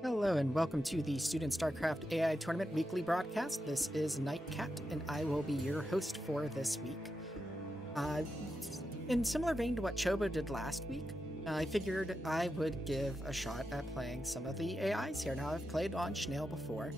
Hello and welcome to the Student StarCraft AI Tournament weekly broadcast. This is NiteKat and I will be your host for this week. Uh, in similar vein to what Chobo did last week, I figured I would give a shot at playing some of the AIs here. Now I've played on Schnail before,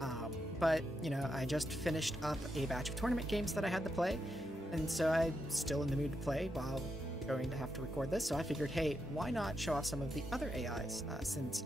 um, but you know I just finished up a batch of tournament games that I had to play, and so I'm still in the mood to play while going to have to record this. So I figured, hey, why not show off some of the other AIs uh, since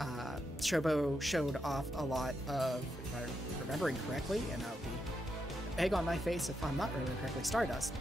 uh, Chobo showed off a lot of, if I'm remembering correctly, and I'll be egg on my face if I'm not remembering correctly, Stardust,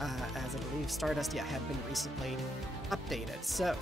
uh, as I believe Stardust yeah, had been recently updated. So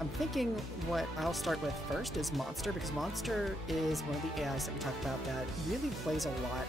I'm thinking what I'll start with first is Monster, because Monster is one of the AIs that we talked about that really plays a lot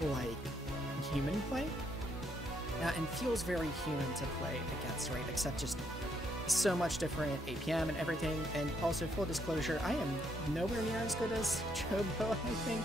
like human play, uh, and feels very human to play against, right? Except just so much different APM and everything. And also, full disclosure, I am nowhere near as good as Chobo, I think.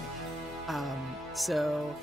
Um, so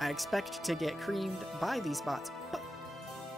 I expect to get creamed by these bots, but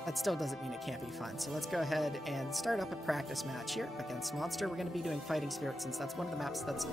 that still doesn't mean it can't be fun. So let's go ahead and start up a practice match here against Monster. We're going to be doing Fighting Spirit since that's one of the maps that's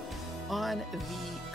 on the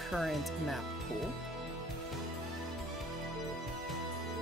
current map pool.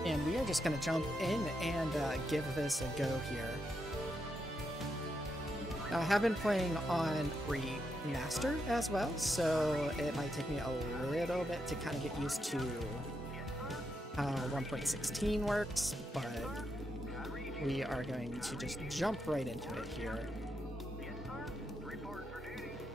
And we are just going to jump in and uh, give this a go here. I have been playing on Remaster as well, so it might take me a little bit to kind of get used to how 1.16 works, but we are going to just jump right into it here.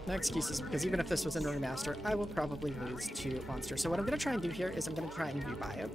No excuses, because even if this was in Remaster, I will probably lose to Monster. So what I'm going to try and do here is I'm going to try and do Bio,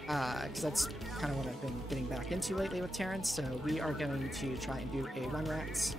because uh, that's kind of what I've been getting back into lately with Terrans, so we are going to try and do a one rax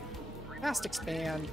fast expand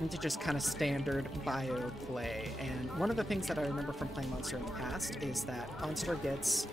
into just kind of standard bio play. And one of the things that I remember from playing Monster in the past is that Monster gets,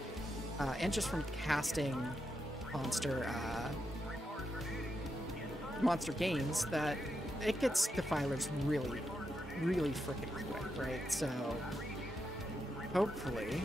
uh, and just from casting Monster, uh, Monster games, that it gets defilers really, really freaking quick, right? So hopefully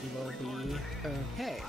he will be okay.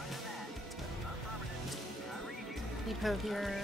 Depot here.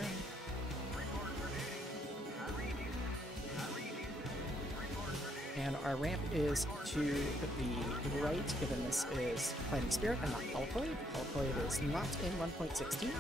And our ramp is to the right, given this is Fighting Spirit and not Polypoid. Polypoid is not in 1.16,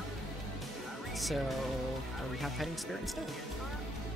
so uh, we have Fighting Spirit instead.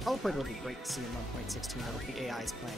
Polypoid would be great to see in 1.16 with the AIs playing,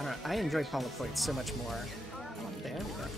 I don't know, I enjoy Polypoid so much more. Oh, there we go.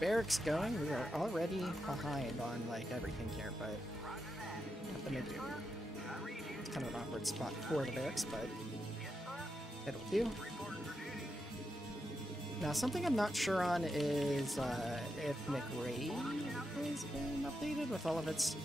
Barracks going, we are already behind on like everything here, but nothing to do kind of an awkward spot for the barracks, but it'll do. Now, something I'm not sure on is uh, if McRave has been updated with all of its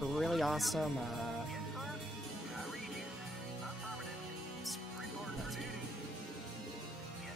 really awesome uh,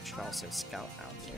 should also scout out too.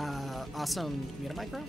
Uh, awesome Unimicro.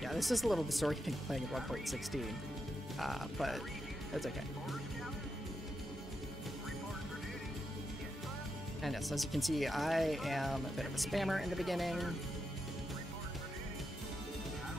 Yeah, this is a little disorienting playing at 1.16, uh, but it's okay. And yes, as you can see, I am a bit of a spammer in the beginning.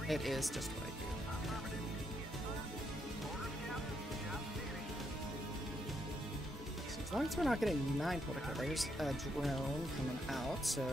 It is just what I do. As long as we're not getting 9 political, there's a drone coming out, so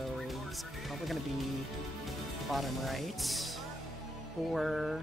it's probably going to be bottom right or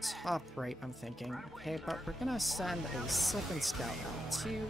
top right, I'm thinking. Okay, but we're gonna send a second scout out too,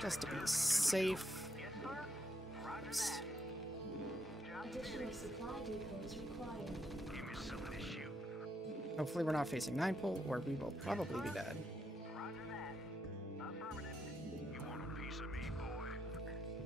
just to be safe. Oops. Hopefully we're not facing 9 pool, or we will probably be dead.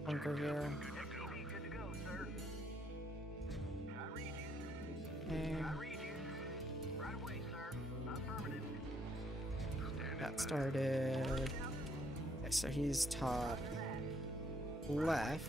Bunker here. That started. Okay, so he's top left.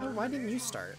Oh, why didn't you start?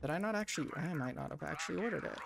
Did I not actually? I might not have actually ordered it.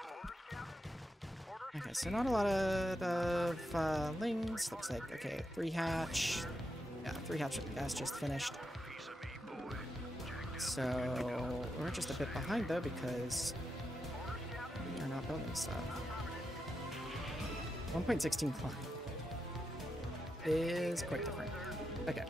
Okay, so not a lot of, of uh, lings. Looks like, okay, three hatch. Yeah, three hatch gas just finished. So we're just a bit behind though because we are not building stuff. 1.16 climb is quite different. Okay.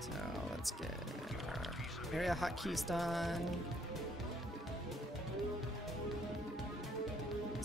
So let's get our area hotkeys done.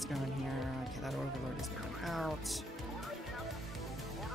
Let's go in here. Okay, that Overlord is going out.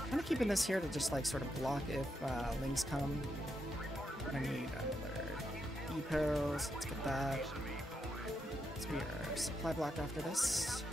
Kind of keeping this here to just like sort of block if uh, lings come. I need another epos. Let's get that. So we are supply blocked after this.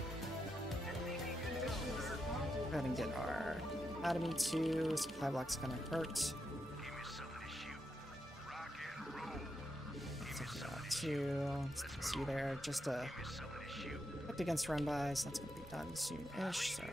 Go ahead and get our Academy 2. Supply block's gonna hurt. Let's too. Let's see there. Just a against run bys. That's gonna be done soon-ish. So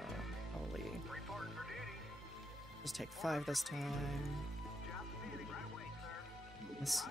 probably just take five this time. This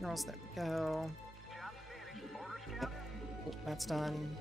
Girls, there we go. Yep. Oh, that's done.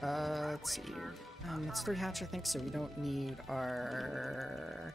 Uh, let's see. Um, it's three hatch, I think, so we don't need our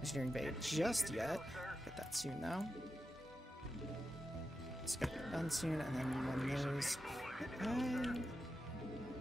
engineering bay just yet. Get that soon, though. Let's get that done soon, and then when those... Uh,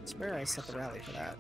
it's where I set the rally for that.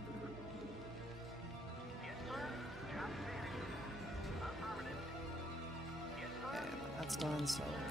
that's done, so we'll get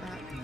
that, then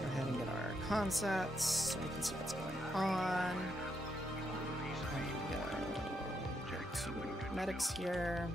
go ahead and get our comsats so we can see what's going on. Medics here.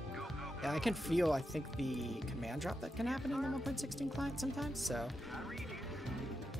Yeah, I can feel, I think, the command drop that can happen in the 1.16 client sometimes, so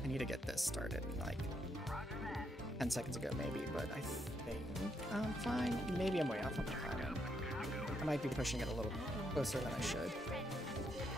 I need to get this started in like 10 seconds ago maybe, but I think I'm fine. Maybe I'm way off on the timing. I might be pushing it a little closer than I should.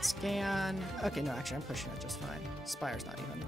Scan. Okay, no, actually, I'm pushing it just fine. Spire's not even.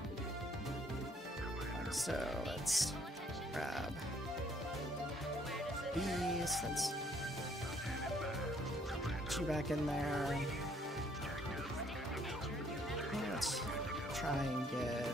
So let's grab these. Let's you back in there. Let's try and get.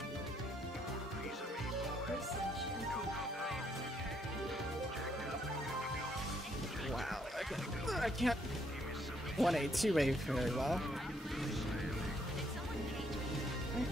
Wow, I I can't 1A, 2A very well.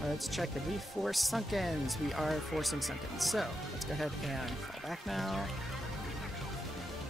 Let's check. Did we force Sunkens? We are forcing Sunkens. So, let's go ahead and fall back now.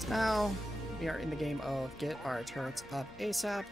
Now, we are in the game of get our turrets up ASAP.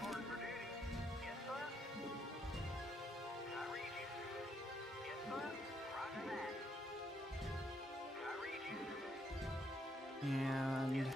And...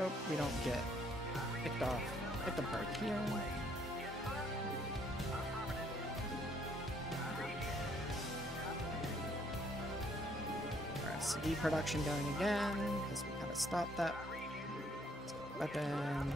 Oh, we don't get picked off, at the park here. SCV production going again, stopped that. Weapon.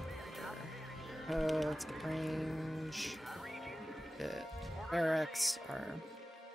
Uh, let's get range. Get barracks. Our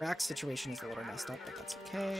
rack situation is a little messed up, but that's okay.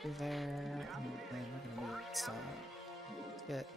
Through there, and then we're gonna need some. Get.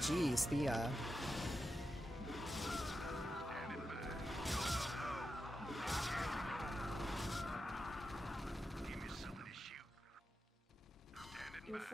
Jeez, the uh,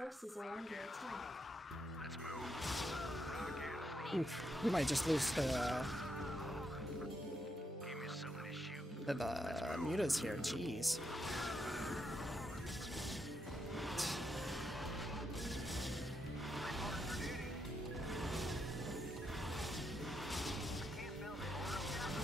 forces are under attack. Oof, we might just lose the uh, the, the mutas here. Jeez.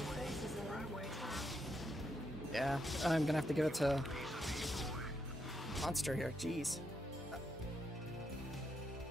Forces are under attack. Yeah, I'm gonna have to give it to monster here. Jeez.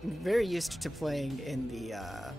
Very used to playing in the uh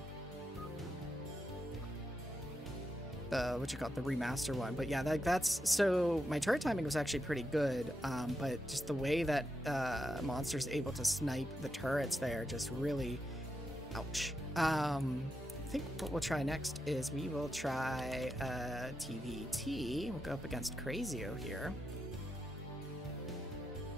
the what you call it, the remaster one. But yeah, that, that's so my turret timing was actually pretty good. Um, but just the way that uh, monster's able to snipe the turrets there just really, ouch. Um, I think what we'll try next is we will try uh, TVT. We'll go up against Krasi0 here.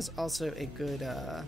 Was also a good uh,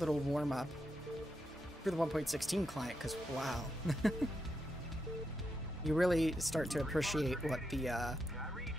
little warm up for the 1.16 client because wow, you really start to appreciate what the uh,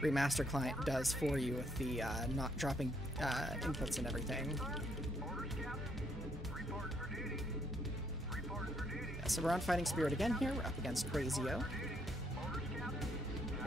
remaster client does for you with the uh, not dropping uh, inputs and everything. Yeah, so we're on Fighting Spirit again here. We're up against Krasi0.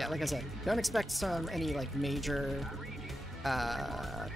Yeah, like I said, don't expect some any like major uh,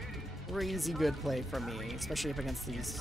crazy good play from me, especially up against these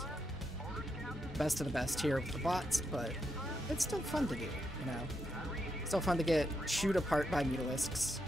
best of the best here with the bots, but it's still fun to do, you know? Still fun to get chewed apart by Mutalisks.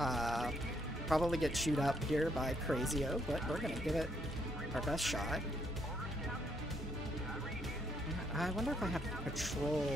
Uh, probably get chewed up here by Krasi0, but we're gonna give it our best shot. I wonder if I have Patrol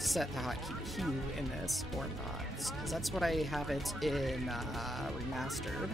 set to hotkey Q in this or not, because that's what I have it in uh, Remastered.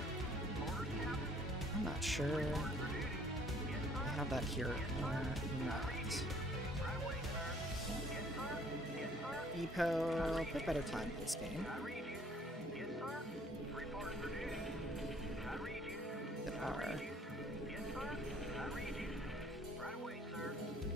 I'm not sure I have that here or not. Depot, a bit better time for this game.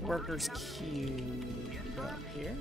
Workers queued up here.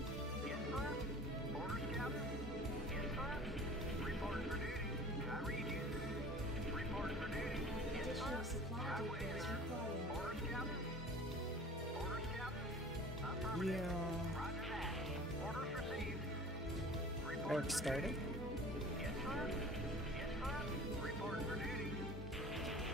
Work started.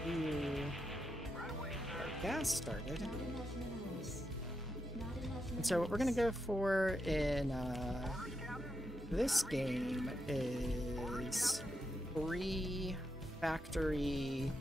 Ooh. Gas started. Not enough minerals. Not enough And so what we're gonna go for in uh, this game is three factory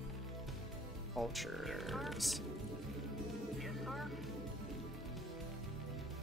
vultures.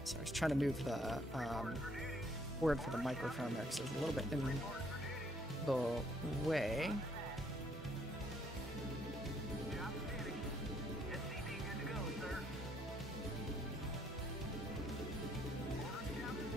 So I was trying to move the um, word for the microphone there because it's a little bit in the way.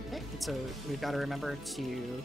Okay, so we've got to remember to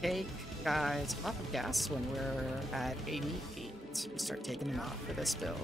take guys off of gas when we're at 88. We start taking them off for this build.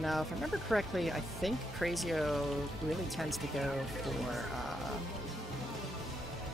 Now, if I remember correctly, I think Krasi0 really tends to go for uh,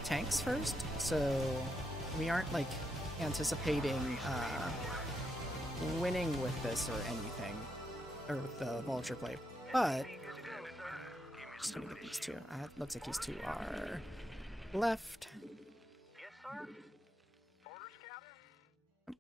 tanks first, so we aren't like anticipating uh, winning with this or anything, or with the vulture play. But I'm just gonna get these two. Uh, looks like these two are left.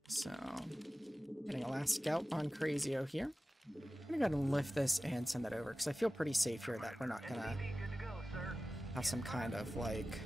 So, getting a last scout on Krasi0 here. I'm gonna go ahead and lift this and send that over because I feel pretty safe here that we're not gonna have some kind of like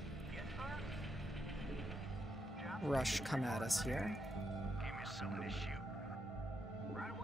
rush come at us here.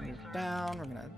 Move down. We're gonna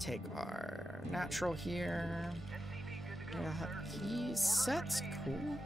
take our natural here. Yeah, he's set. Cool.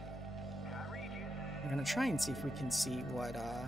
I'm gonna try and see if we can see what uh,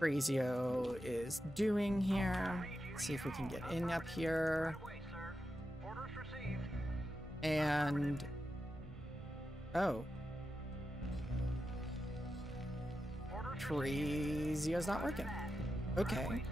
is doing here. See if we can get in up here. And oh, Crazio's not working. Okay.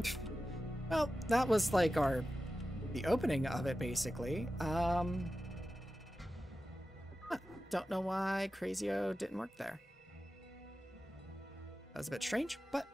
well, that was like our the opening of it basically. Um don't know why Krasi0 didn't work there. That was a bit strange, but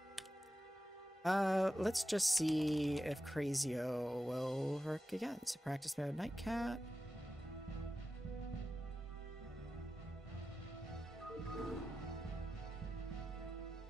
uh let's just see if Krasi0 will work again. So practice mode NiteKat.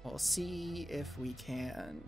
We'll see if we can.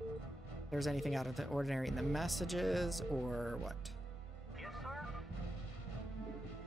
If there's anything out of the ordinary in the messages or what? Yes,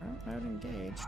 Oh, mode engaged.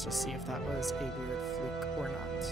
Let's just see if that was a weird fluke or not.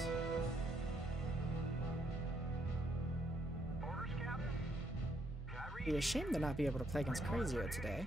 Be a shame to not be able to play against Krasi0 today.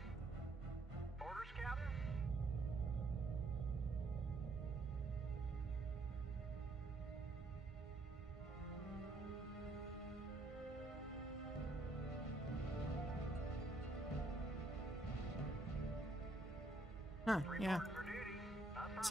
Huh, yeah.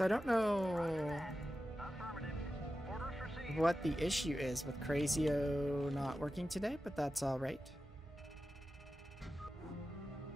So I don't know what the issue is with Krasi0 not working today, but that's alright.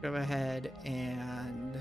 Go ahead and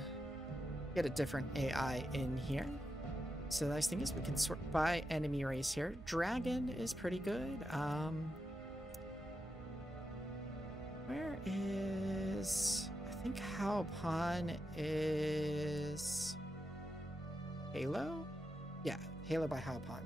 get a different AI in here. So the nice thing is we can sort by enemy race here. Dragon is pretty good. Um, where is... I think Hao Pan is... Halo? Yeah, Halo by Hao Pan.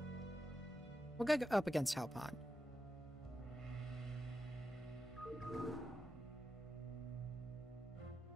We'll go up against Hao Pan.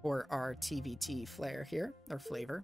Or our TVT flare here, or flavor.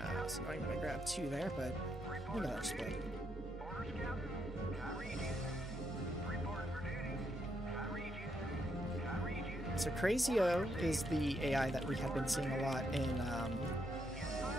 Uh, so I'm gonna grab two there, but at that split. So Krasi0 is the AI that we have been seeing a lot in um,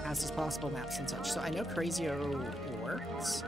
as is possible maps and such. So I know Krasi0 works.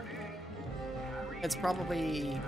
It's probably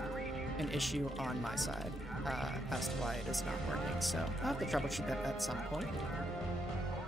an issue on my side uh, as to why it is not working. So I'll have to troubleshoot that at some point.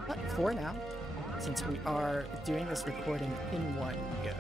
But for now, since we are doing this recording in one go,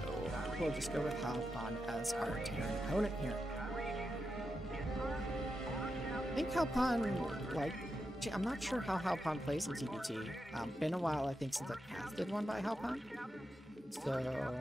we'll just go with Hao Pan as our Terran opponent here. I think Hao Pan, like, I'm not sure how Hao Pan plays in TvT. Um, been a while, I think, since I casted one by Hao Pan. So,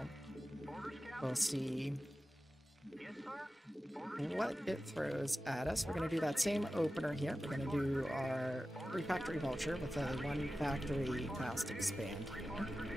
we'll see what it throws at us. We're going to do that same opener here. We're going to do our refactory vulture with a one factory fast expand here.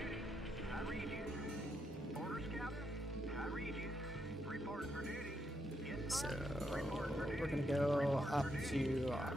Up to our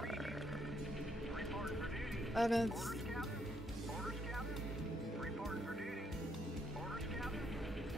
11th.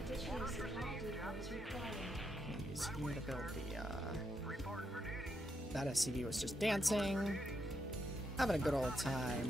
Additional supply depots required. Use here to build the, uh... That SCV was just dancing. Having a good old time.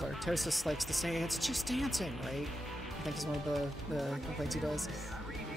Artosis likes to say it's just dancing, right? I think is one of the, the complaints he does.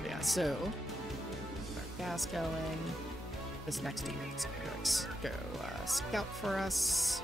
Yeah, so our gas going. This next unit is gonna go, go uh, scout for us.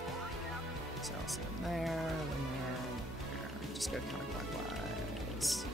So I'll send them there, then there, and there. Just go counterclockwise.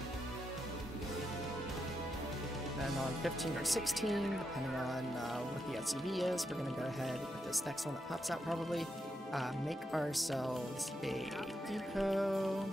Then on 15 or 16, depending on uh, what the SCV is, we're gonna go ahead with this next one that pops out probably. Uh, make ourselves a depot.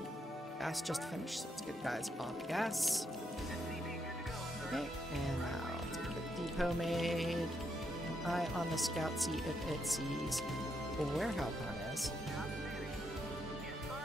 Gas just finished, so let's get guys on the gas. Okay, and now let's get the depot made. An eye on the scout, see if it sees where Hao Pan is.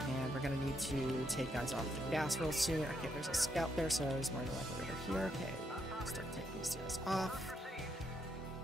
And we're gonna need to take guys off the gas real soon. Okay, there's a scout there, so he's more than likely over here. Okay, start taking these guys off.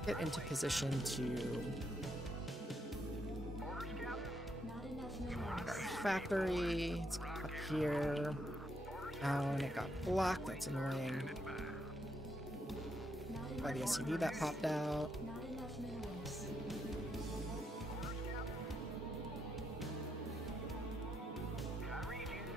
Get into position to factory. It's up here. Oh, and it got blocked. That's annoying. By the SCV that popped out.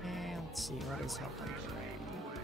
And let's see, what is Hao Pan doing?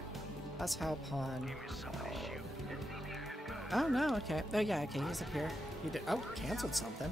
That's Hao Pan. Oh no, okay. Oh yeah, okay, he's up here. He did oh, canceled something.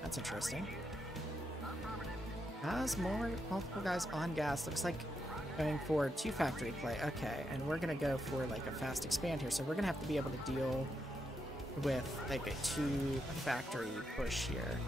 That's interesting. Has more multiple guys on gas. Looks like going for two factory play. Okay, and we're gonna go for like a fast expand here, so we're gonna have to be able to deal with like a two factory push here.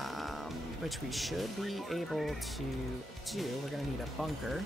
Um, which we should be able to do. We're gonna need a bunker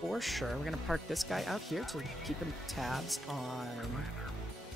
for sure. We're gonna park this guy out here to keep him tabs on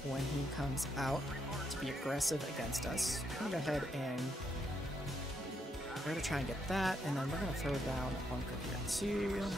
when he comes out to be aggressive against us. I'm gonna go ahead and we're gonna try and get that, and then we're gonna throw down a bunker here too. Um,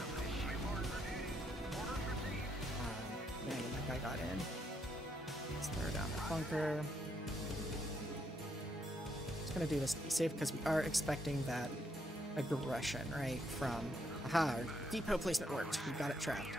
man, that guy got in. Let's throw down the bunker. Just gonna do this to be safe because we are expecting that aggression, right? From aha, our depot placement worked. We got it trapped.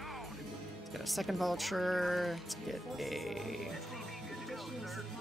Let's get a second vulture. Let's get a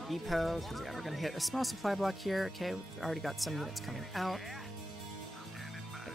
depot, because yeah, we're gonna hit a small supply block here. Okay, we've already got some units coming out.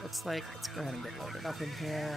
Looks like let's go ahead and get loaded up in here.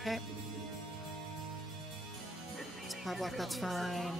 Okay. Supply block, that's fine.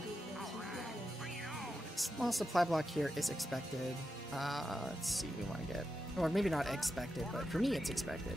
Small supply block here is expected. Uh, let's see, we want to get, or maybe not expected, but for me it's expected.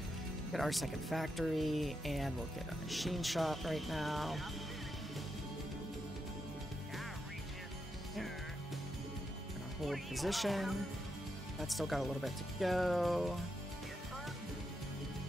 Get our second factory, and we'll get a machine shop right now. Hold position. That's still got a little bit to go.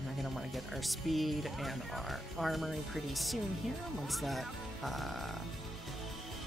We're gonna want to get our speed and our armory pretty soon here. Once that uh,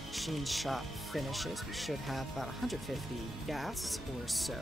machine shop finishes, we should have about 150 gas or so.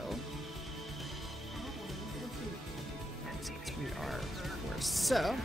We are or so.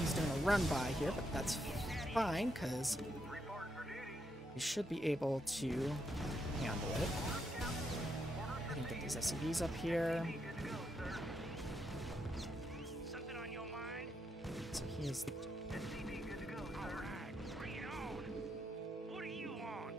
He's doing a run by here, but that's fine because we should be able to handle it. Get these SCVs up here. So he is Alright, bring it on. What do you want?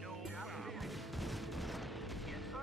No problem.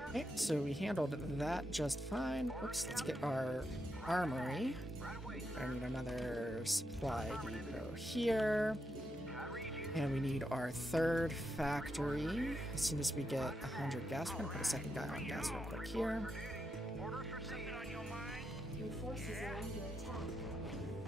Okay, so we handled that just fine. Oops, let's get our armory. I need another supply depot here. And we need our third factory. As soon as we get 100 gas, we're gonna put a second guy on gas real quick here.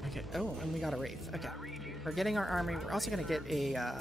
Okay, oh, and we got a Wraith. Okay. We're getting our army. We're also gonna get a, uh...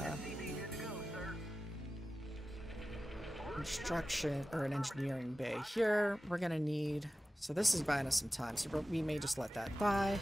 Construction, or an engineering bay here. We're gonna need... So this is buying us some time, so we may just let that die.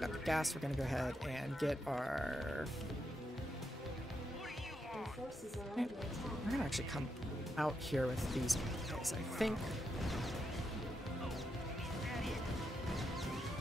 Got the gas, we're gonna go ahead and get our... Okay. We're gonna actually come out here with these guys, I think.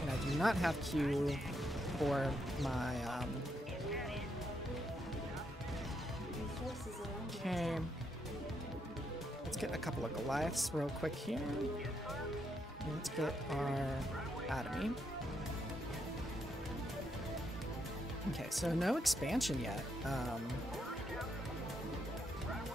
And I do not have Q for my, um... Your forces are under Okay. Let's get a couple of Goliaths real quick here. And let's get our Atomy. Okay, so no expansion yet. Um,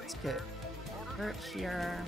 let's get Kurt here.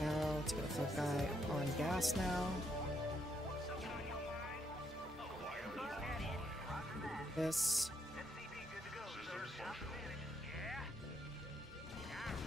Now let's get a flip guy on gas now. This.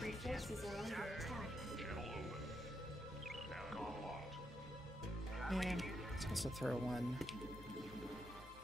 Your forces are under attack. And let's also throw one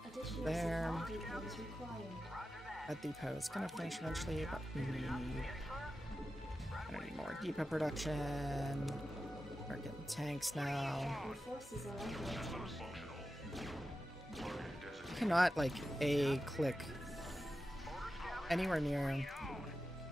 Additional There. At depot. It's gonna finish eventually, but we need gonna need more depot production. We're getting tanks now. I cannot like a click anywhere near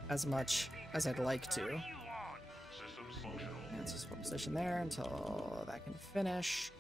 as much as I'd like to. You Let's just put position there until that can finish.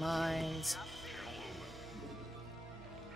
Mines.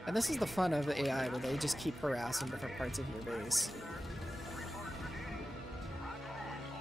And this is the fun of the AI, where they just keep harassing different parts of your base.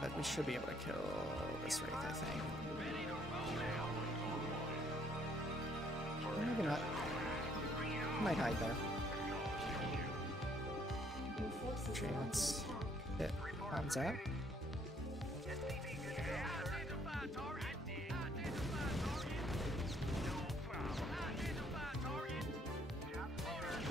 But we should be able to kill this Wraith, I think. Maybe not. Might hide there. Your forces are under Chance. It comes out.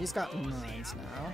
He's got mines now.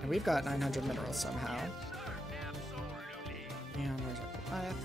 And we've got 900 minerals somehow. And where's our Goliath?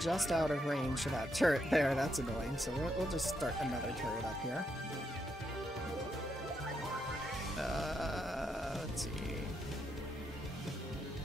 Just out of range of that turret there, that's annoying. So we'll, we'll just start another turret up here.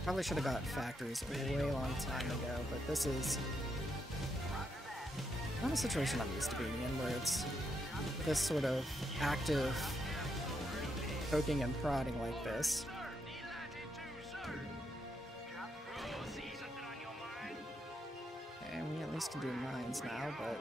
Probably should have got factories a way long time ago, but this is not a situation I'm used to being in where it's this sort of active poking and prodding like this. And we at least can do mines now, but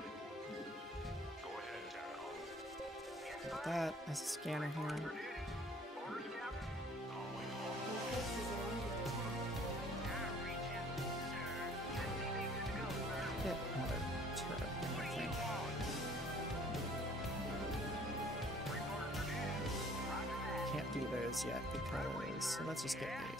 that as a scanner here.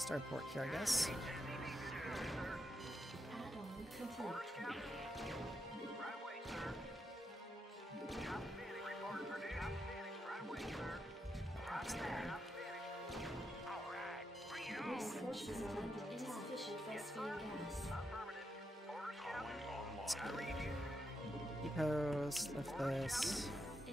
Starport here, I guess.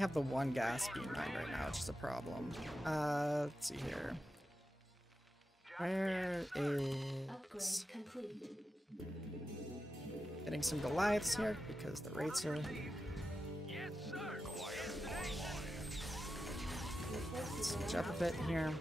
Only have the one gas being mined right now, which is a problem. Uh, let's see here. Where Upgrade getting some Goliaths here because the wraiths are. Switch up a bit here.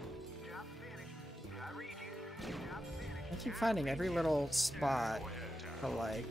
I keep finding every little spot to like.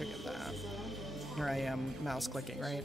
Look at that. Forces are under attack. Here I am mouse clicking, right?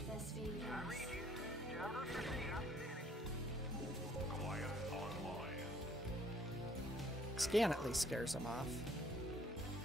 Scan at least scares them off.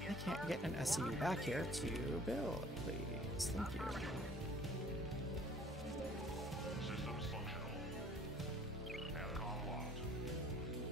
I can't get an SCV back here to build, please. Thank you.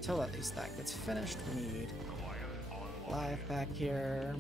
Till at least that gets finished, we need live back here.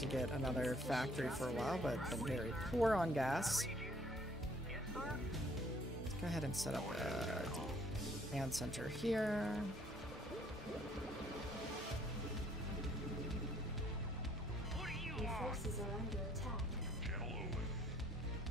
To get another factory for a while, but been very poor on gas. Let's go ahead and set up a command center here. Your forces are under attack.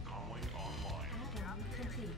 Add-on complete.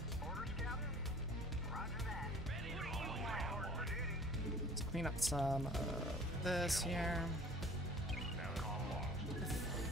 Let's clean up some of this here.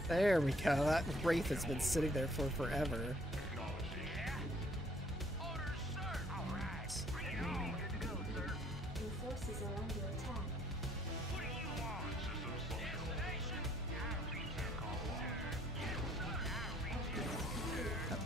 There we go. That wraith has been sitting there for forever.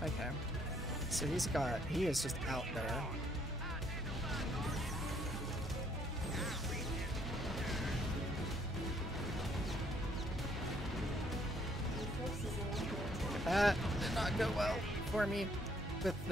Okay. So he's got, he is just out there.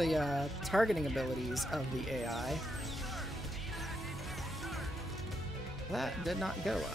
The uh, targeting abilities of the AI. That did not go well.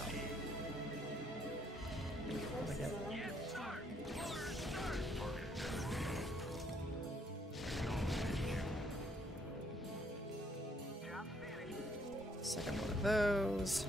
Second one of those.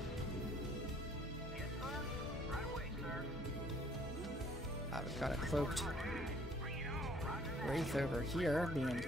We've got a cloaked wraith over here being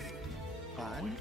fun.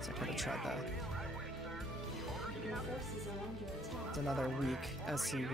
So I could have tried that. It's another weak SCV.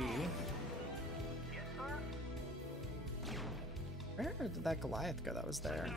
Where did that Goliath go that was there?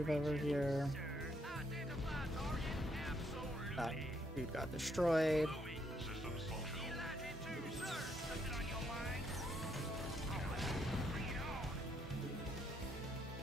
Move over here. Uh, that dude got destroyed.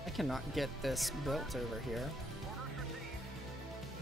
I cannot get this built over here.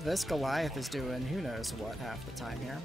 This Goliath is doing who knows what half the time here.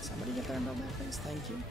Somebody get there and build that, please. Thank you.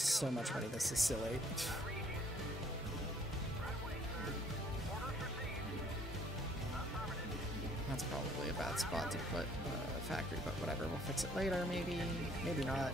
have so much money. This is silly. That's probably a bad spot to put uh, a factory, but whatever. We'll fix it later, maybe. Maybe not.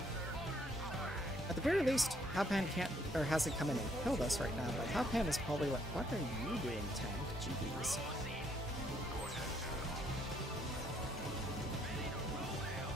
At the very least, Hao Pan can't or hasn't come in and killed us right now, but Hao Pan is probably like, what are you doing, Tank? GBs.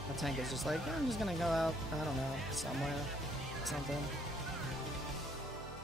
The tank is just like, I'm just gonna go out, I don't know, somewhere something.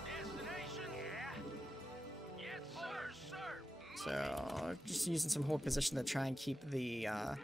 Destination? Yeah. Yes, sir, sir. So, just using some hold position to try and keep the uh,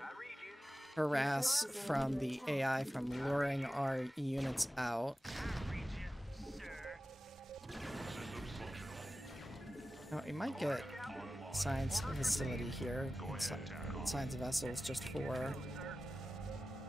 harass from the AI from luring our units out. Now, we might get science facility here. Science vessels just for.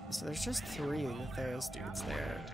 So there's just three of those dudes there.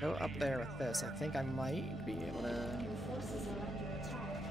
Go up there with this. I think I might be able to Your forces are under attack.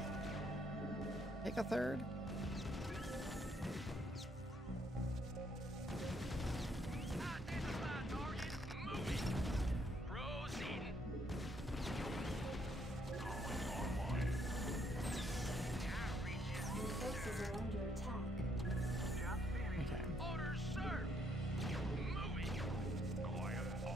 take a third.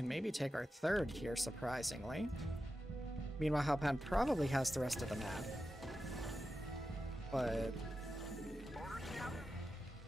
Can maybe take our third here, surprisingly. Meanwhile, Hao Pan probably has the rest of the map. But...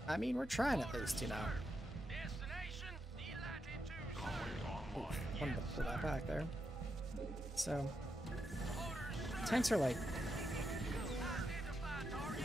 I mean, we're trying at least, you know. Oof, wanted to pull that back there. So, tanks are like... Identify target.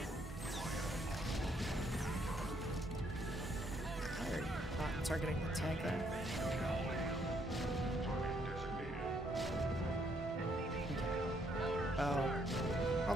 tired, not targeting the tank there.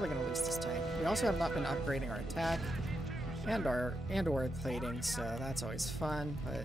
Probably gonna lose this tank. We also have not been upgrading our attack and our and or plating, so that's always fun. But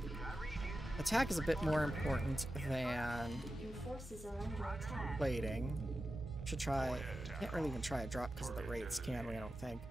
attack is a bit more important than plating. Should try. Can't really even try a drop because of the rates, can we? I don't think.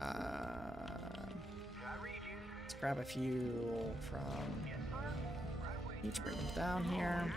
Uh, let's grab a few from each. Bring them down here.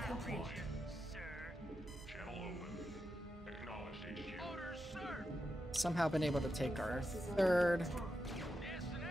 Somehow been able to take our third,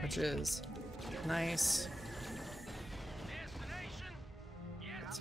which is nice.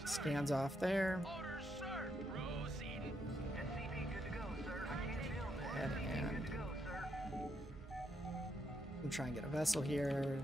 Scans off there. Ahead and I'm trying to get a vessel here.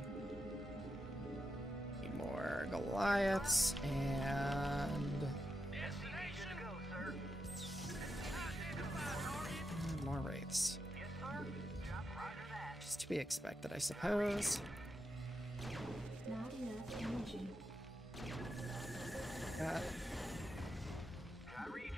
Need more Goliaths and more Wraiths. Be expected, I suppose. Not enough energy. Got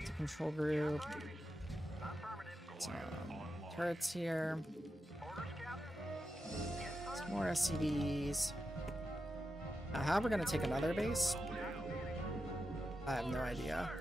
the control group. Some turrets here. Some more SCVs. Now, how we're gonna take another base? I have no idea.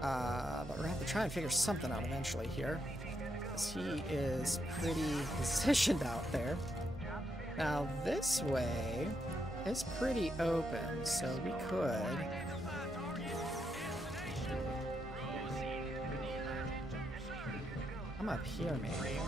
Uh, but we're gonna have to try and figure something out eventually here. He is pretty positioned out there. Now, this way is pretty open, so we could. I'm up here, maybe.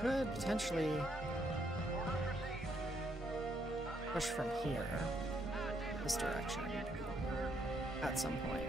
Could potentially push from here, this direction, at some point.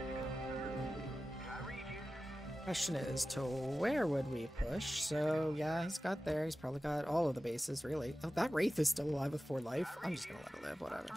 Question is, to where would we push? So, yeah, he's got there. He's probably got all of the bases, really. Oh, that Wraith is still alive with 4 life. I'm just gonna let it live, whatever.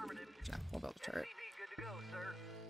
Yeah, we'll build a turret.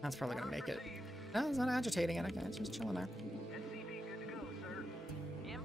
That's probably gonna make it. No, it's not agitating it. Okay, it's just chilling there.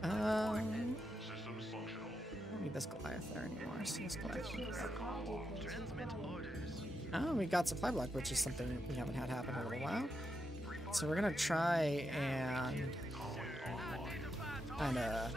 Um, I don't need this Goliath there anymore. So this Goliath. Oh, we got supply block, which is something we haven't had happen in a little while. So we're gonna try and... kind of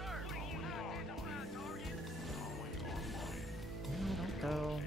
Don't go.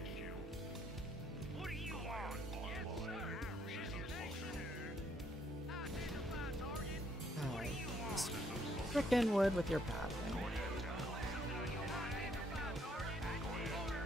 frickin' wood with your path.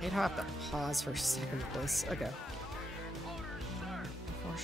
I'd have to pause for a second with this. Okay.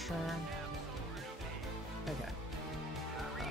Sure. Okay. Uh,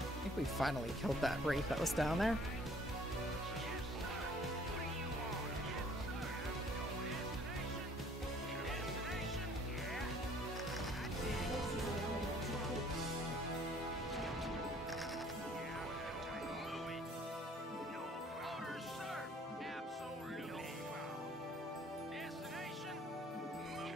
I think we finally killed that wraith that was down there.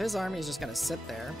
His army is just gonna sit there.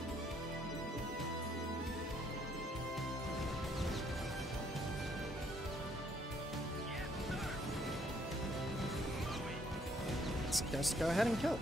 Let's just go ahead and kill.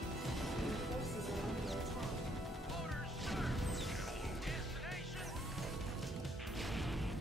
Forces are under attack.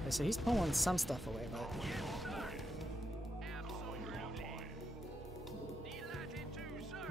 Okay, so he's pulling some stuff away, but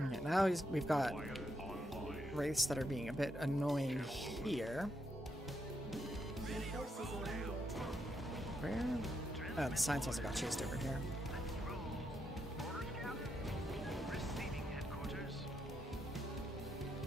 okay, now he's, we've got wraiths that are being a bit annoying here. Where? Oh, the science also got chased over here.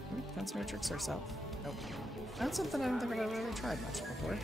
Hmm, Defense matrix ourselves? Nope. That's something I don't think I've ever really tried much before.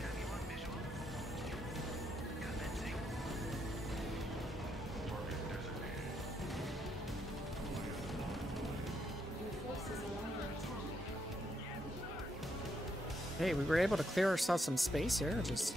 We were able to clear ourselves some space here, which is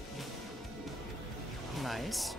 nice.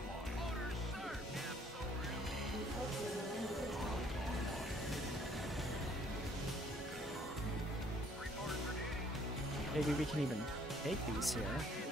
Maybe we can even take these here.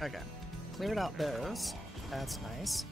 Okay. Cleared out those. That's nice.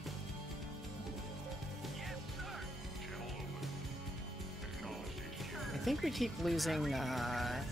I think we keep losing uh,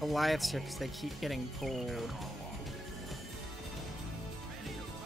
Goliaths here because they keep getting pulled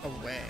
away.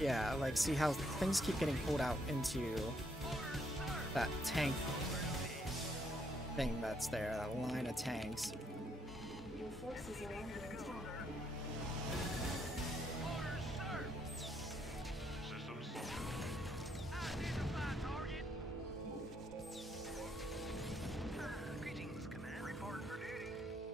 Yeah, like see how things keep getting pulled out into that tank thing that's there, that line of tanks.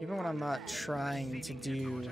Even when I'm not trying to do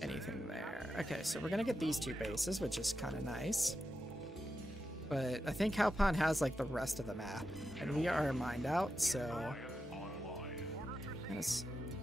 anything there. Okay, so we're gonna get these two bases, which is kind of nice. But I think Hao Pan has like the rest of the map, and we are mined out, so.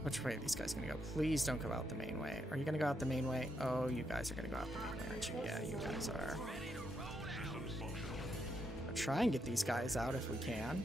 Which way are these guys gonna go? Please don't go out the main way. Are you gonna go out the main way? Oh, you guys are gonna go out the main way, aren't you? Yeah, you guys are. I'll try and get these guys out if we can.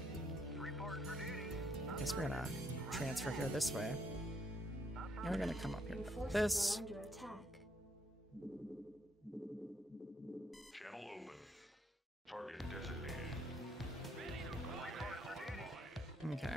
Guess we're gonna transfer here this way. And we're gonna come up here this. Okay.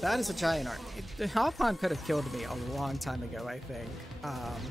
That is a giant army. The Hao Pan could have killed me a long time ago, I think. Um,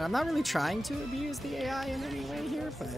I'm not really trying to abuse the AI in any way here, but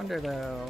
wonder though.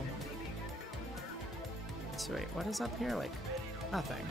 So wait, what is up here? Like, nothing.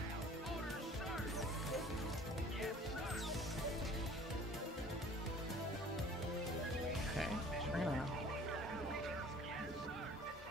Okay, we're gonna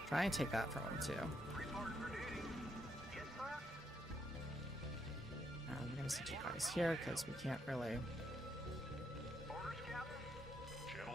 try and take that from him too. And we're gonna set you guys here because we can't really.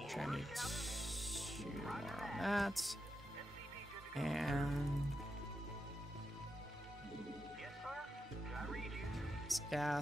Try and two more on that.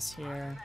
Gas here.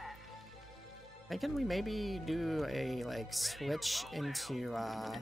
Thinking we maybe do a like switch into uh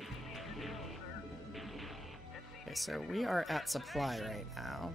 Okay, so we are at supply right now.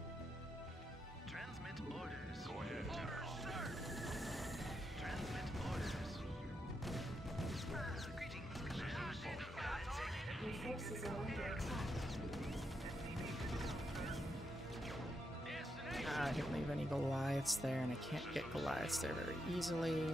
There very easily.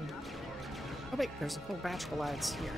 Oh wait, there's a whole batch of Goliaths here.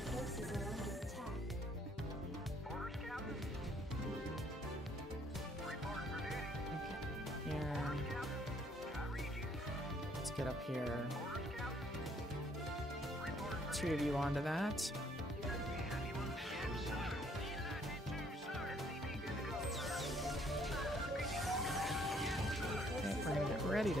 Ready to.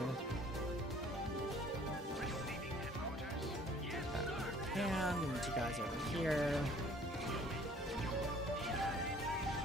And we need you guys over here.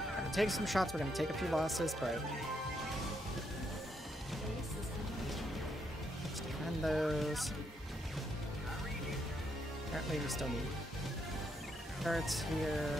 We're Gonna take some shots. We're gonna take a few losses, but defend those. Apparently, we still need turrets here.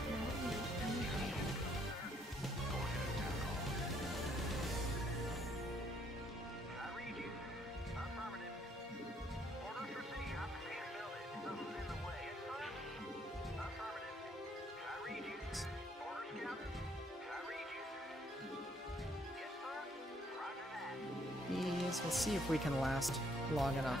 If we can last long enough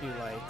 to like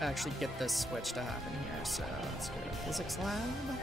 actually get this switch to happen here. So let's go to physics lab.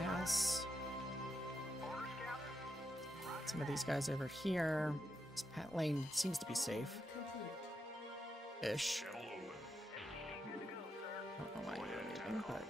Yes. Some of these guys over here. This pat lane seems to be safe. Ish. Open. Don't know why you're leaving, but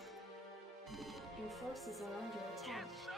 Your forces are under attack.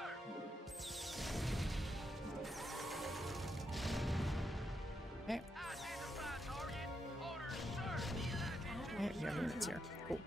Here. Cool.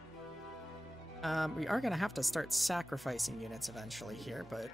Um, we are gonna have to start sacrificing units eventually here, but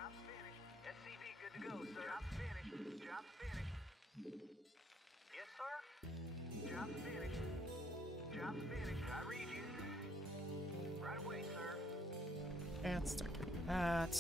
to let's start doing that.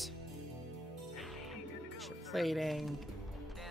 Ship plating,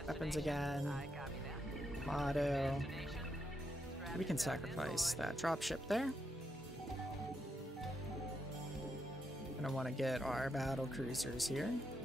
weapons again, motto. We can sacrifice that dropship there. Gonna want to get our battle cruisers here. Are.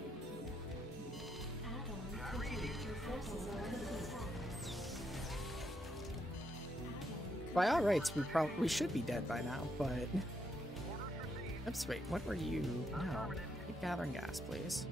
By all rights, we prob we should be dead by now, but. Oops, wait, what were you? No. Keep gathering gas, please.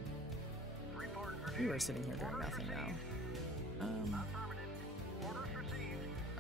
You were sitting here doing nothing now. Um.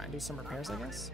And do some repairs, I guess?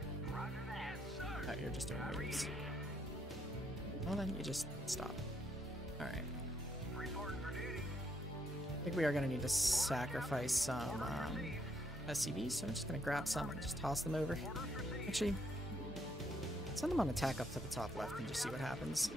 Oh, you're just doing moves. Well, then you just stop. Alright. I think we are going to need to sacrifice some um, SCVs, so I'm just going to grab some and just toss them over. Actually, send them on attack up to the top left and just see what happens.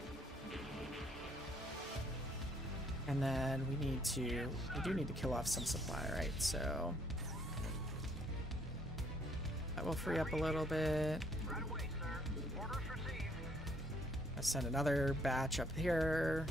And then we need to, we do need to kill off some supply, right? So that will free up a little bit. Send another batch up here.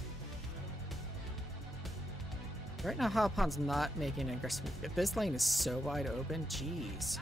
Right now, Hao Pan's not making an aggressive move. This lane is so wide open, jeez.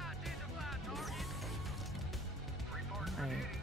Right.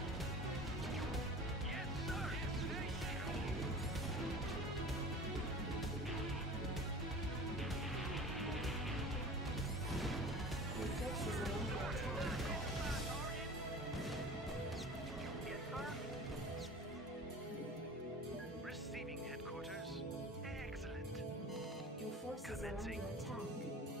Forces are under attack.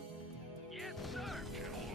Yes, sir. Channel.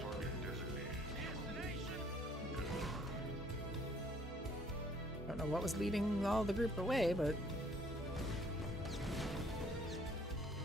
Target designated. Destination. Don't know what was leading all the group away, but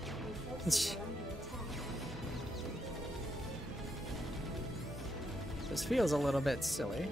Your forces are under attack. this feels a little bit silly.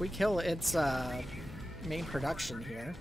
We kill its uh, main production here,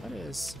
what is?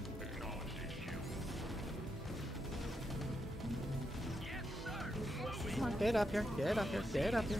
Come on, get up here, get up here, get up here.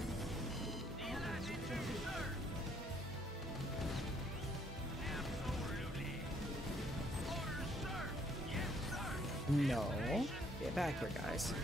No, get back here, guys.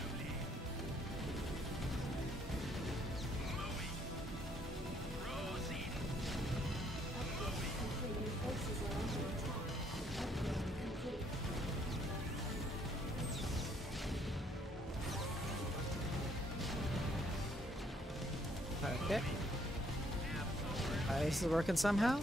Is working somehow.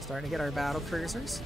Starting to get our battle cruisers.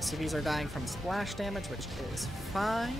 Cities are dying from splash damage, which is fine.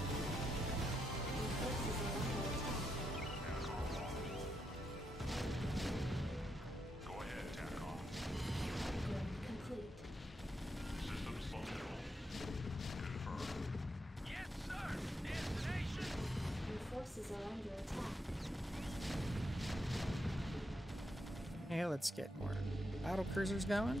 Okay, let's get more battle cruisers going.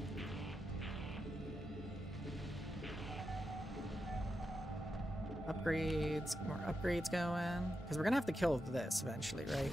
Upgrades, more upgrades going. Because we're gonna have to kill this eventually, right?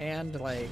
And like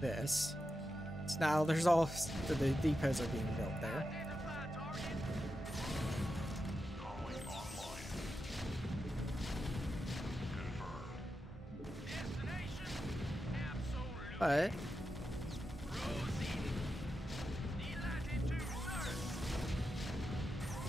this. So now there's all the, the depots are being built there.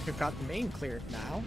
We've got the main cleared now.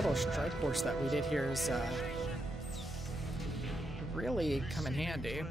Little strike force that we did here is uh, really come in handy.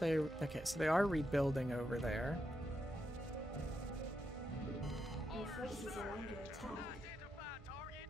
they... Okay, so they are rebuilding over there.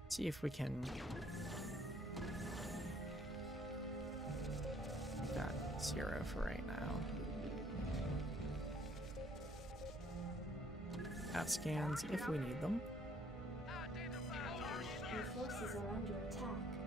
See if we can... Got zero for right now. Have scans if we need them. Your forces are under attack.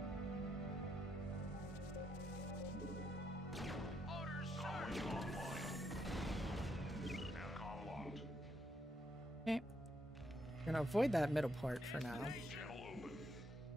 Avoid that middle part for now.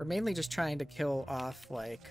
We're mainly just trying to kill off, like,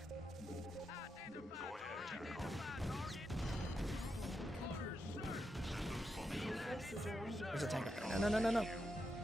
there's a tank up there. No, no, no, no, no.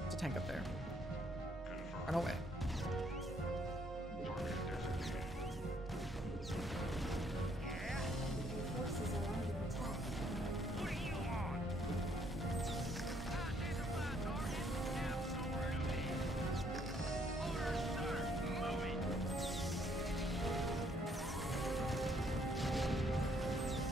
There's a tank up there. Run away.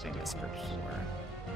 Same as before.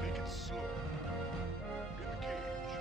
Make it slow. In the cage.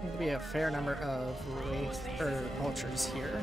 Seems to be a fair number of wraith or vultures here.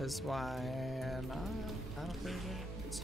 Because why not? Battlefield upgrades.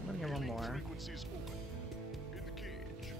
I'm gonna get one more. Frequencies open. In the cage.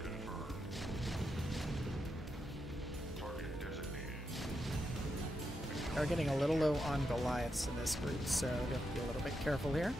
Confirmed. Target designated. We're getting a little low on Goliaths in this group, so we have to be a little bit careful here.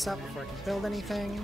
This out before I can build anything.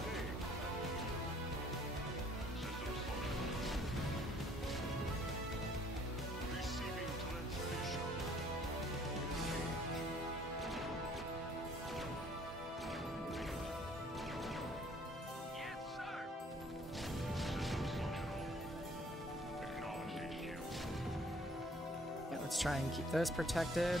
Let's try and keep those protected.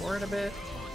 Hailing frequencies open.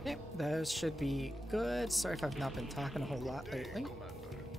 Okay, those should be good. Sorry if I've not been talking a whole lot lately,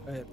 but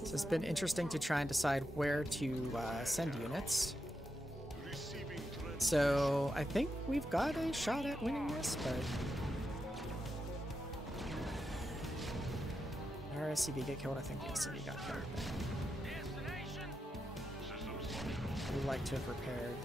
this has been interesting to try and decide where to uh, send units. So I think we've got a shot at winning this, but our SCV get killed. I think SCV got killed. We'd like to have repaired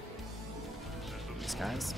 these guys.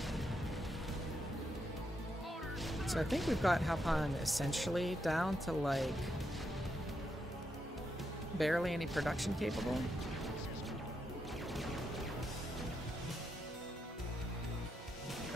So I think we've got Hao Pan essentially down to like barely any production capable.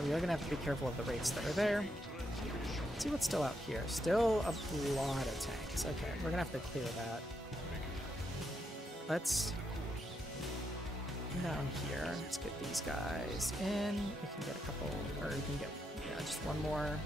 We are gonna have to be careful of the rates that are there. Let's see what's still out here. Still a lot of tanks. Okay, we're gonna have to clear that. Let's down here. Let's get these guys in. We can get a couple, or we can get yeah, just one more.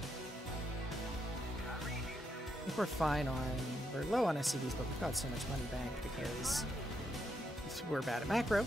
I think we're fine on, we're low on SCVs, but we've got so much money banked because we're bad at macro.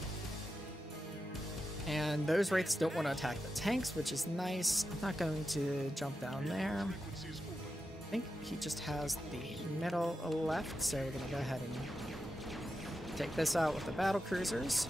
And those wraiths don't want to attack the tanks, which is nice. I'm not going to jump down there. I think he just has the middle left, so we're gonna go ahead and take this out with the battle cruisers.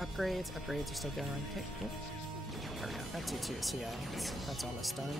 Upgrades, upgrades are still going. Okay, cool. There we go. That's you too. So yeah, that's, that's almost done.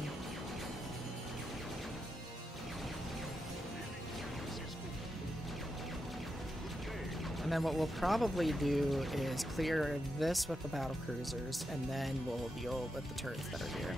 And then what we'll probably do is clear this with the battle cruisers, and then we'll deal with the turrets that are here.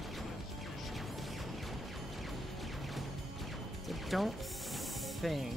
I don't think...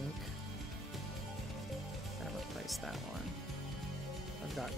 Gotta replace that one. I've got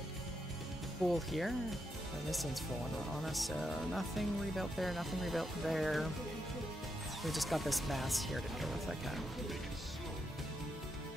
pool here, and this one's full on us, so nothing rebuilt there, nothing rebuilt there. We just got this mass here to deal with, okay.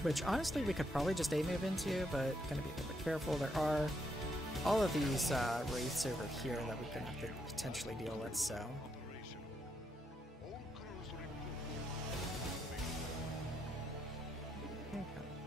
Which honestly we could probably just A move into, but gonna be a little bit careful. There are all of these uh, wraiths over here that we can have to potentially deal with, so.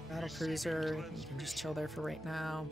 Battle cruiser, you can just chill there for right now.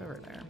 Over there.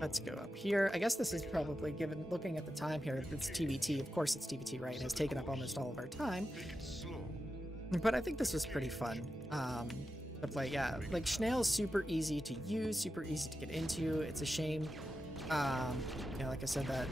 Let's go up here. I guess this is probably given looking at the time here. It's TvT. Of course, it's TvT, right? It has taken up almost all of our time. But I think this was pretty fun. Um, to play, yeah. Like SCHNAIL's super easy to use, super easy to get into. It's a shame, um, you know, like I said, that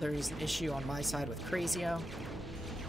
there's an issue on my side with Krasi0.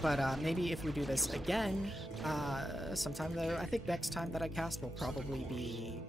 But uh, maybe if we do this again, uh, sometime though, I think next time that I cast will probably be,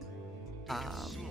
um,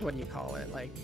what do you call it? Like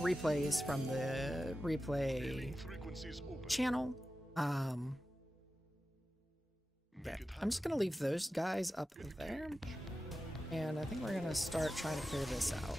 replays from the replay channel. Um, I'm just gonna leave those guys up there, and I think we're gonna start trying to clear this out.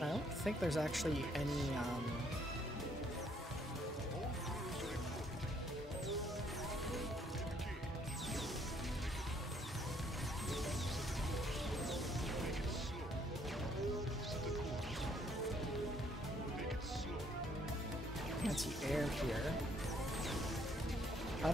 I don't think there's actually any. Um,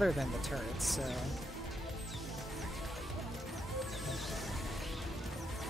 other than the turrets. So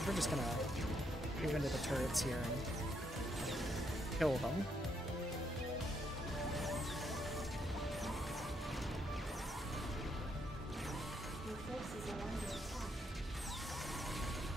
we're just gonna move into the turrets here and kill them.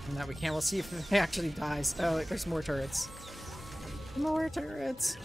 And that we can't. We'll see if he actually dies. Oh, there's more turrets. More turrets.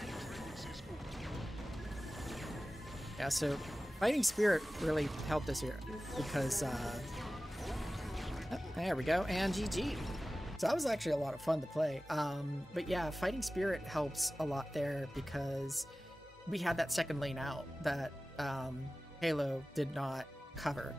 Yeah, so fighting spirit really helped us here because uh, oh, there we go, and GG. So that was actually a lot of fun to play. Um, but yeah, fighting spirit helps a lot there because we had that second lane out that um, Halo did not cover.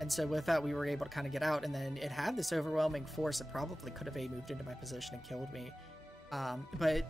And so with that, we were able to kind of get out, and then it had this overwhelming force that probably could have A moved into my position and killed me. Um, but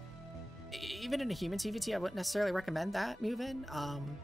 even in a human TvT, I wouldn't necessarily recommend that move in. Um,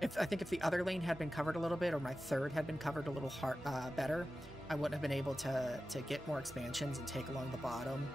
if I think if the other lane had been covered a little bit, or my third had been covered a little hard, uh, better, I wouldn't have been able to to get more expansions and take along the bottom.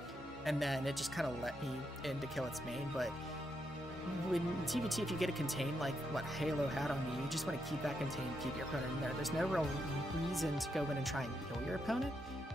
And then it just kind of let me in to kill its main, but when TvT, if you get a contain like what Halo had on me, you just want to keep that contained, keep your opponent in there. There's no real reason to go in and try and kill your opponent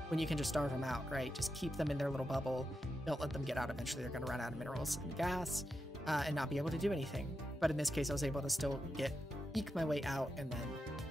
when you can just starve them out, right? Just keep them in their little bubble. Don't let them get out. Eventually, they're going to run out of minerals and gas uh, and not be able to do anything. But in this case, I was able to still get eke my way out and then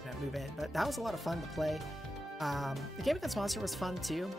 you know, move in. But that was a lot of fun to play. Um, the game against Monster was fun too.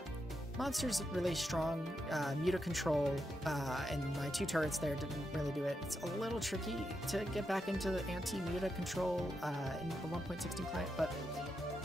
Monster's really strong, uh, muta control, uh, and my two turrets there didn't really do it. It's a little tricky to get back into the anti-muta control uh, in the 1.16 client, but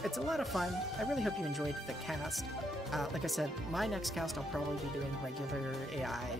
it's a lot of fun. I really hope you enjoyed the cast. Uh, like I said, my next cast I'll probably be doing regular AI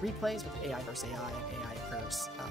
replays with AI versus AI and AI versus uh,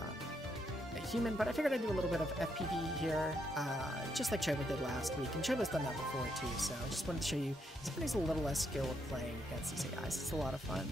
human, but I figured I'd do a little bit of FPV here, uh, just like Choba did last week, and Choba's done that before too, so I just wanted to show you somebody's a little less skilled playing against these AIs. It's a lot of fun.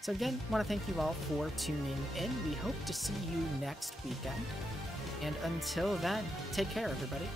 So again, want to thank you all for tuning in. We hope to see you next weekend. And until then, take care, everybody.